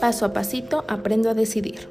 Paso a pasito aprendo a decidir.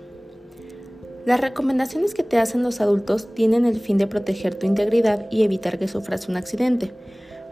Las recomendaciones que te hacen los adultos tienen el fin de proteger tu integridad y evitar que sufras un accidente.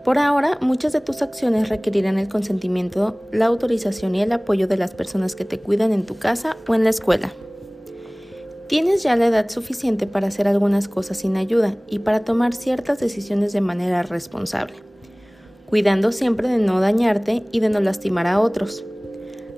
Por ahora, muchas de tus acciones requerirán el consentimiento, la autorización y el apoyo de las personas que te cuidan en tu casa o en la escuela. Tienes ya la edad suficiente para hacer algunas cosas sin ayuda y para tomar ciertas decisiones de manera responsable, cuidando siempre de no dañarte y de no lastimar a otros.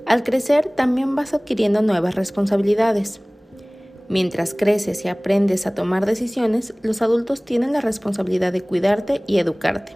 Al crecer también vas adquiriendo nuevas responsabilidades. Mientras creces y aprendes a tomar decisiones, los adultos tienen la responsabilidad de cuidarte y educarte.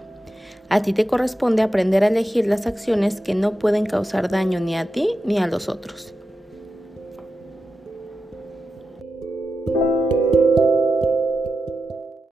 A ti te corresponde aprender a elegir las acciones que no pueden causar daño ni a ti ni a los otros.